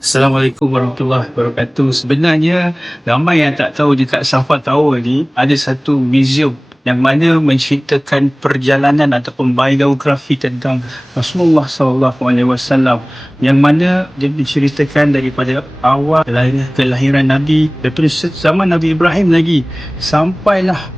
Assalamualaikum warahmatullahi wabarakatuh. Sebenarnya ramai yang tak tahu dekat Safa Tower ni ada satu museum yang mana menceritakan perjalanan ataupun biografi tentang Rasulullah sallallahu alaihi wasallam. Yang mana dia menceritakan daripada awal kelahiran, kelahiran Nabi daripada zaman Nabi Ibrahim lagi sampailah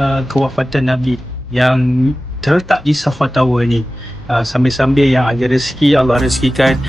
uh, kewafatan Nabi yang terletak di Safa Tower ni. Uh, sambil-sambil yang ada rezeki Allah rezekikan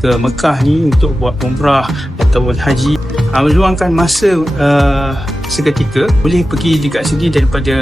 ke Mekah ni untuk buat umrah ataupun haji. Uh, meluangkan masa uh, seketika boleh pergi dekat sini daripada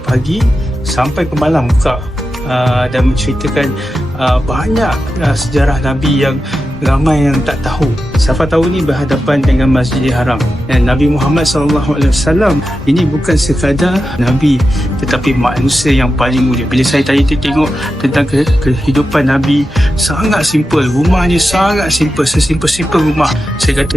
pagi sampai ke malam buka uh, dan menceritakan uh, banyak uh, sejarah Nabi yang ramai yang tak tahu. Siapa tahu ni berhadapan dengan Masjidil Haram. Dan Nabi Muhammad SAW ini bukan sekadar Nabi tetapi manusia yang paling mulia. Bila saya tadi tengok tentang ke- kehidupan Nabi sangat simple. Rumahnya sangat simple. Sesimpel-simpel rumah. Saya kata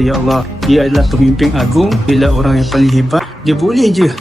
ya Allah dia adalah pemimpin agung. Dia orang yang paling hebat. Dia boleh je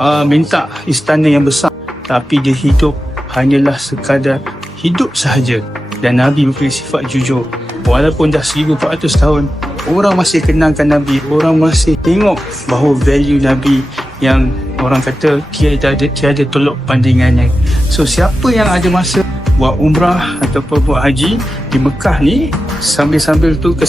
uh, minta istana yang besar tapi dia hidup hanyalah sekadar hidup sahaja. Dan Nabi mempunyai sifat jujur. Walaupun dah 1400 tahun orang masih kenangkan Nabi. Orang masih tengok bahawa value Nabi yang orang kata tiada tiada tolok bandingannya. So siapa yang ada masa buat umrah ataupun buat haji di Mekah ni sambil-sambil tu ke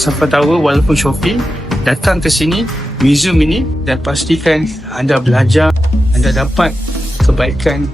Safa Tower walaupun shopping datang ke sini museum ini dan pastikan anda belajar anda dapat kebaikan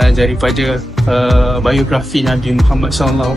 uh, daripada uh, biografi Nabi Muhammad SAW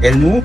ilmu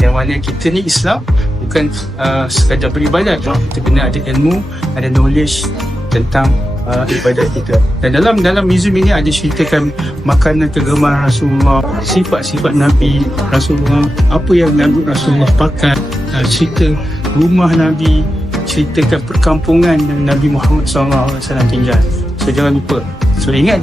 yang mana kita ni Islam bukan uh, sekadar beribadat kita kena ada ilmu ada knowledge tentang uh, ibadat kita. Dan dalam dalam museum ini ada ceritakan makanan kegemaran Rasulullah sifat-sifat Nabi Rasulullah apa yang Nabi Rasulullah pakai uh, cerita rumah Nabi ceritakan perkampungan yang Nabi Muhammad SAW tinggal. So jangan lupa so ingat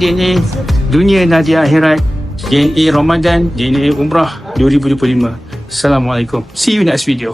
DNA dunia Nadia akhirat DNA Ramadan DNA Umrah 2025 Assalamualaikum. See you next video